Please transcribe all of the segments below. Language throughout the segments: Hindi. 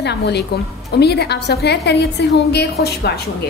असलकुम उम्मीद है आप सब खैर खैरियत से होंगे, खुशबाश होंगे।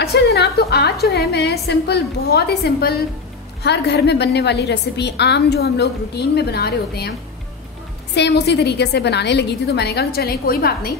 अच्छा जनाब तो आज जो है मैं सिंपल बहुत ही सिंपल हर घर में बनने वाली रेसिपी आम जो हम लोग रूटीन में बना रहे होते हैं सेम उसी तरीके से बनाने लगी थी तो मैंने कहा चलें, कोई बात नहीं।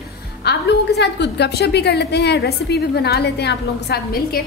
आप लोगों के साथ कुछ गपशप भी कर लेते हैं रेसिपी भी बना लेते हैं आप लोगों के साथ मिल के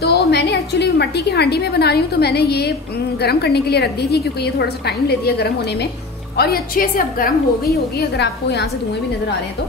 तो मैंने एक्चुअली मट्टी की हांडी में बना रही हूँ तो मैंने ये गर्म करने के लिए रख दी थी, क्योंकि ये थोड़ा सा टाइम लेती है गर्म होने में। और ये अच्छे से अब गर्म हो गई होगी, अगर आपको यहाँ से धुएँ भी नज़र आ रहे हैं तो।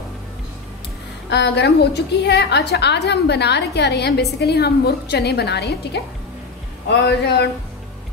गर्म हो चुकी है। अच्छा आज हम बना रहे, क्या रहे हैं? बेसिकली हम मुर्ग चने बना रहे हैं, ठीक है? और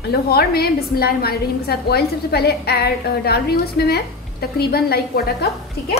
लाहौर में, बिस्मिल्लाह रहीम के साथ ऑयल सबसे पहले ऐड डाल रही हूँ इसमें मैं, तकरीबन लाइक क्वार्टर कप ठीक है?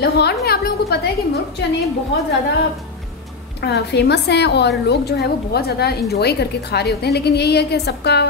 लाहौर में आप लोगों को पता है कि मुर्ग चने बहुत ज़्यादा फ़ेमस हैं और लोग जो है वो बहुत ज़्यादा इंजॉय करके खा रहे होते हैं। लेकिन यही है कि सबका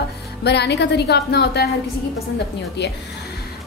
बनाने का तरीका अपना होता है, हर किसी की पसंद अपनी होती है।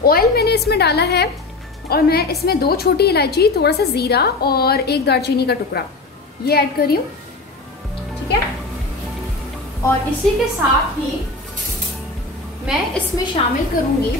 ऑयल मैंने इसमें डाला है और मैं इसमें दो छोटी इलायची, थोड़ा सा ज़ीरा और एक दालचीनी का टुकड़ा। ये ऐड कर रही हूँ। ठीक है? और इसी के साथ ही मैं इसमें शामिल करूँगी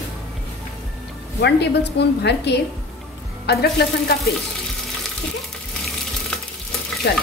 वन टेबल स्पून भर के अदरक लहसुन का पेस्ट। ठीक है? चलो।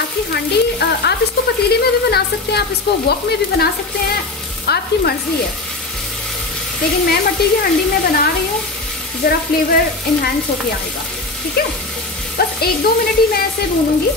आपकी हांडी आप इसको पतीले में भी बना सकते हैं, आप इसको वॉक में भी बना सकते हैं, आपकी मर्ज़ी है। लेकिन मैं मट्टी की हंडी में बना रही हूँ, ज़रा फ्लेवर इन्हेंस होके आएगा, ठीक है? बस एक दो मिनट ही मैं ऐसे भूनूँगी।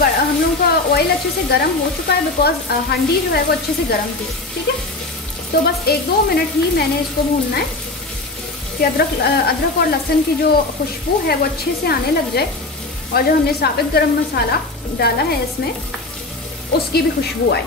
हम लोगों का ऑयल अच्छे से गर्म हो चुका है बिकॉज़ हंडी जो है वो अच्छे से गर्म थी, ठीक है? तो बस एक दो मिनट ही मैंने इसको भूनना है, कि अदरक अदरक और लहसुन की जो खुशबू है वो अच्छे से आने लग जाए, और जो हमने साबित गरम मसाला डाला है इसमें, उसकी भी खुशबू आए।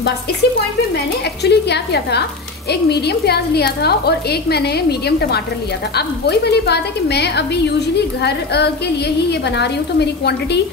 बस इसी पॉइंट पे मैंने एक्चुअली क्या किया था एक मीडियम प्याज लिया था और एक मैंने मीडियम टमाटर लिया था। अब वही वाली बात है कि मैं अभी यूजली घर के लिए ही ये बना रही हूँ तो मेरी क्वांटिटी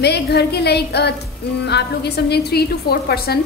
मेरे घर के लाइक आप लोग ये समझें थ्री टू फोर परसेंट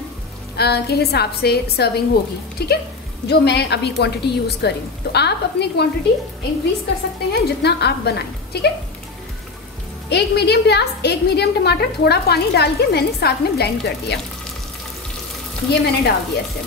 के हिसाब से सर्विंग होगी, ठीक है? जो मैं अभी क्वांटिटी यूज़ कर तो आप अपनी क्वांटिटी इंक्रीज कर सकते हैं जितना आप बनाएँ, ठीक है? एक मीडियम प्याज, एक मीडियम टमाटर, थोड़ा पानी डाल के मैंने साथ में ब्लेंड कर दिया। ये मैंने डाल दिया इसे।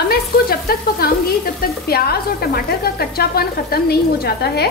अब मैं इसको जब तक पकाऊँगी, तब तक प्याज और टमाटर का कच्चापन ख़त्म नहीं हो जाता है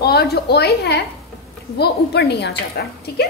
और जो ऑयल है, वो ऊपर नहीं आ जाता, ठीक है?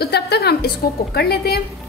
तो तब तक हम इसको कुक कर लेते हैं।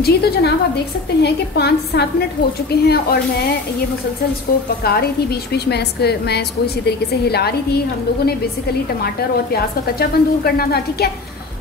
जी तो जनाब, आप देख सकते हैं कि पाँच सात मिनट हो चुके हैं और मैं ये मुसलसल इसको पका रही थी बीच बीच में इसको, मैं इसको इसी तरीके से हिला रही थी। हम लोगों ने बेसिकली टमाटर और प्याज का कच्चापन दूर करना था, ठीक है?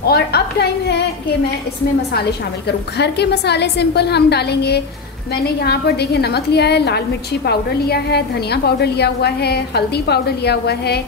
और अब टाइम है कि मैं इसमें मसाले शामिल करूँ। घर के मसाले सिंपल हम डालेंगे। मैंने यहाँ पर देखिए नमक लिया है, लाल मिर्ची पाउडर लिया है, धनिया पाउडर लिया हुआ है, हल्दी पाउडर लिया हुआ है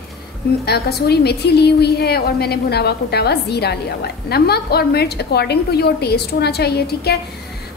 कसूरी मेथी ली हुई है और मैंने भुना हुआ कुटा हुआ ज़ीरा लिया हुआ है। नमक और मिर्च अकॉर्डिंग टू योर टेस्ट होना चाहिए, ठीक है?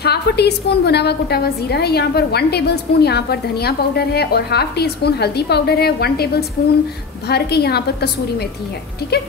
हाफ़ टी स्पून भुना हुआ कुटा हुआ जीरा है, यहाँ पर वन टेबल स्पून यहाँ पर धनिया पाउडर है और हाफ़ टी स्पून हल्दी पाउडर है वन टेबल स्पून भर के यहाँ पर कसूरी मेथी है, ठीक है?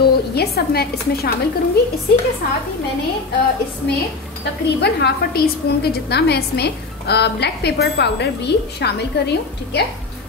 तो ये सब मैं इसमें शामिल करूँगी। इसी के साथ ही मैंने इसमें तकरीबन हाफ़ अ टी स्पून के जितना मैं इसमें ब्लैक पेपर पाउडर भी शामिल कर रही हूँ, ठीक है?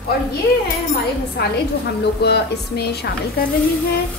और ये है हमारे मसाले जो हम लोग इसमें शामिल कर रहे हैं।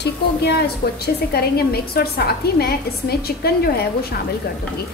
ठीक हो गया, इसको अच्छे से करेंगे मिक्स और साथ ही मैं इसमें चिकन जो है वो शामिल कर दूँगी।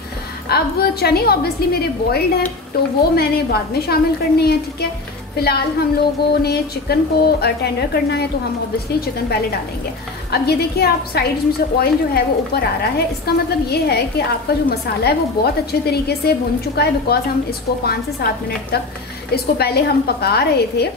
अब चने ऑब्वियसली मेरे बॉइल्ड हैं तो वो मैंने बाद में शामिल करने हैं, ठीक है? फ़िलहाल हम लोगों ने चिकन को टेंडर करना है तो हम ऑब्वियसली चिकन पहले डालेंगे। अब ये देखिए आप साइड में से ऑयल जो है वो ऊपर आ रहा है। इसका मतलब ये है कि आपका जो मसाला है वो बहुत अच्छे तरीके से भुन चुका है बिकॉज़ हम इसको पाँच से सात मिनट तक इसको पहले हम पका रहे थे,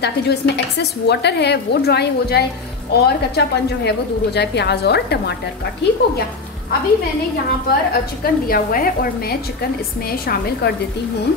ताकि जो इसमें एक्सेस वाटर है वो ड्राई हो जाए और कच्चापन जो है वो दूर हो जाए प्याज और टमाटर का। ठीक हो गया? अभी मैंने यहाँ पर चिकन लिया हुआ है और मैं चिकन इसमें शामिल कर देती हूँ।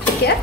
ठीक है?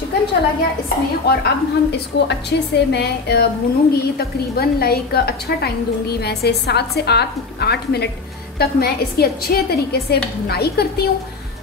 चिकन चला गया इसमें और अब हम इसको अच्छे से मैं भूनूँगी, तकरीबन लाइक अच्छा टाइम दूँगी मैं से सात से आठ आठ मिनट तक मैं इसकी अच्छे तरीके से भुनाई करती हूँ।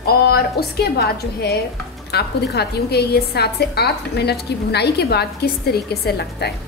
और उसके बाद जो है, आपको दिखाती हूँ कि ये सात से आठ मिनट की भुनाई के बाद किस तरीके से लगता है।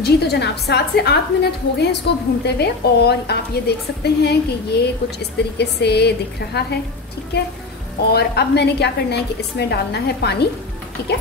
जी तो जनाब, सात से आठ मिनट हो गए इसको भूनते हुए और आप ये देख सकते हैं कि ये कुछ इस तरीके से दिख रहा है, ठीक है? और अब मैंने क्या करना है कि इसमें डालना है पानी, ठीक है?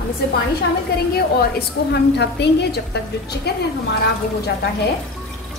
हम इसमें पानी शामिल करेंगे और इसको हम ढक देंगे जब तक जो चिकन है हमारा वो हो जाता है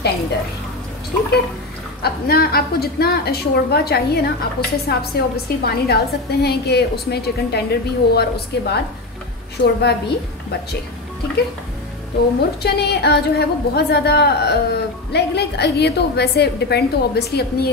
टेंडर, ठीक है? अपना आपको जितना शोरबा चाहिए ना, आप उस हिसाब से ऑब्वियसली पानी डाल सकते हैं कि उसमें चिकन टेंडर भी हो और उसके बाद शोरबा भी बचे, ठीक है? तो मुर्ग चने जो है वो बहुत ज़्यादा लाइक लाइक ये तो वैसे डिपेंड तो ऑब्वियसली अपनी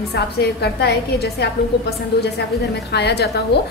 हिसाब से करता है कि जैसे आप लोगों को पसंद हो, जैसे आपके घर में खाया जाता हो,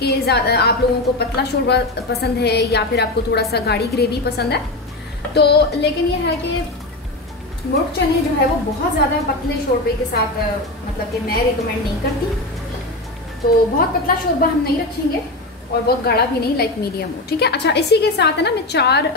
कि आप लोगों को पतला शोरबा पसंद है या फिर आपको थोड़ा सा गाढ़ी ग्रेवी पसंद है। तो लेकिन ये है कि मुर्ग चने जो है वो बहुत ज़्यादा पतले शोरबे के साथ मतलब कि मैं रिकमेंड नहीं करती। तो बहुत पतला शोरबा हम नहीं रखेंगे। और बहुत गाढ़ा भी नहीं लाइक मीडियम हो। ठीक है? अच्छा इसी के साथ है ना मैं चार आ,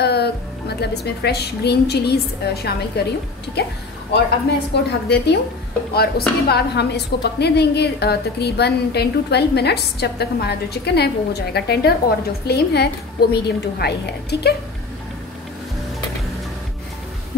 मतलब इसमें फ्रेश ग्रीन चिलीज शामिल कर रही हूँ ठीक है? और अब मैं इसको ढक देती हूँ और उसके बाद हम इसको पकने देंगे तकरीबन 10 टू 12 मिनट्स जब तक हमारा जो चिकन है वो हो जाएगा टेंडर और जो फ्लेम है वो मीडियम टू हाई है ठीक है?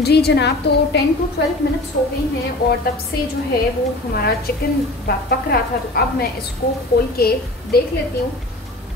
जी जनाब तो 10 टू 12 मिनट्स हो गई हैं और तब से जो है वो हमारा चिकन पक रहा था तो अब मैं इसको खोल के देख लेती हूँ।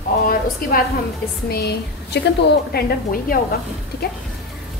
और उसके बाद हम इसमें चिकन तो टेंडर हो ही गया होगा, ठीक है?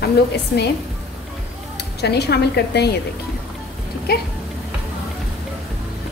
हम लोग इसमें चने शामिल करते हैं, ये देखिए, ठीक है?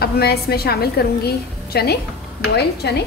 अब मैं इसमें शामिल करूँगी चने बॉयल चने।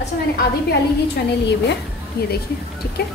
अच्छा मैंने आधी प्याली ही चने लिए हुए हैं, ये देखिए, ठीक है?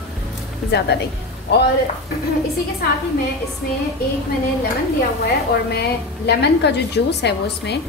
ज़्यादा नहीं। और इसी के साथ ही मैं इसमें एक मैंने लेमन लिया हुआ है, और मैं लेमन का जो जूस है वो इसमें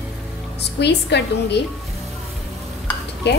स्क्वीज कर दूँगी, ठीक है?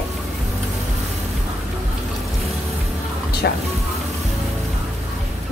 अच्छा।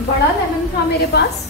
बड़ा लेमन था मेरे पास।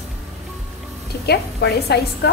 ठीक है, बड़े साइज़ का।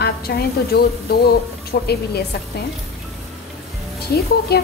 आप चाहें तो जो दो छोटे भी ले सकते हैं। ठीक हो क्या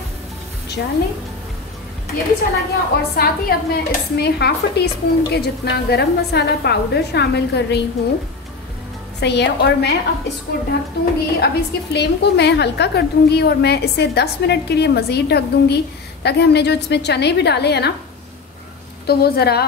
चले। ये भी चला गया और साथ ही अब मैं इसमें हाफ़ टी स्पून के जितना गरम मसाला पाउडर शामिल कर रही हूँ। सही है, और मैं अब इसको ढक दूँगी। अब इसकी फ्लेम को मैं हल्का कर दूँगी और मैं इसे 10 मिनट के लिए मज़ीद ढक दूँगी, ताकि हमने जो इसमें चने भी डाले हैं ना तो वो ज़रा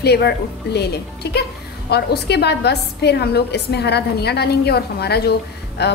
फ्लेवर ले लें, ठीक है? और उसके बाद बस फिर हम लोग इसमें हरा धनिया डालेंगे और हमारा जो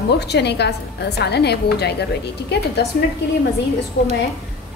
मुर्ख चने का सालन है वो हो जाएगा रेडी ठीक है? तो 10 मिनट के लिए मज़ीद इसको मैं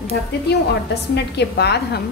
ढक देती हूँ और 10 मिनट के बाद हम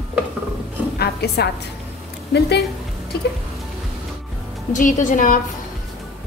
आपके साथ मिलते हैं, ठीक है? जी तो जनाब,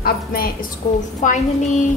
अब मैं इसको फाइनली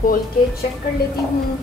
खोल के चेक कर लेती हूँ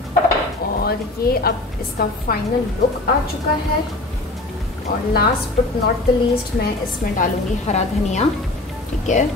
और ये अब इसका फाइनल लुक आ चुका है। और last but not the least मैं इसमें डालूँगी हरा धनिया, ठीक है?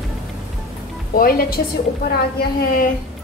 ऑयल अच्छे से ऊपर आ गया है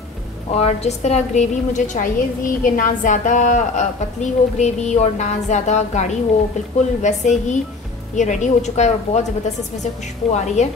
और जिस तरह ग्रेवी मुझे चाहिए थी कि ना ज़्यादा पतली हो ग्रेवी और ना ज़्यादा गाढ़ी हो, बिल्कुल वैसे ही ये रेडी हो चुका है और बहुत ज़बरदस्त इसमें से खुशबू आ रही है।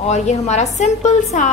और ये हमारा सिंपल सा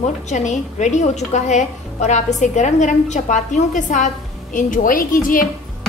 मुर्ग चने रेडी हो चुका है और आप इसे गरम गरम चपातियों के साथ इंजॉय कीजिए।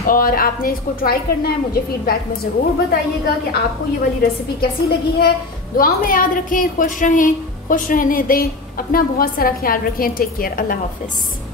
और आपने इसको ट्राई करना है, मुझे फीडबैक में ज़रूर बताइएगा कि आपको ये वाली रेसिपी कैसी लगी है। दुआ में याद रखें, खुश रहें, खुश रहने दें, अपना बहुत सारा ख्याल रखें। टेक केयर अल्लाह हाफिज़।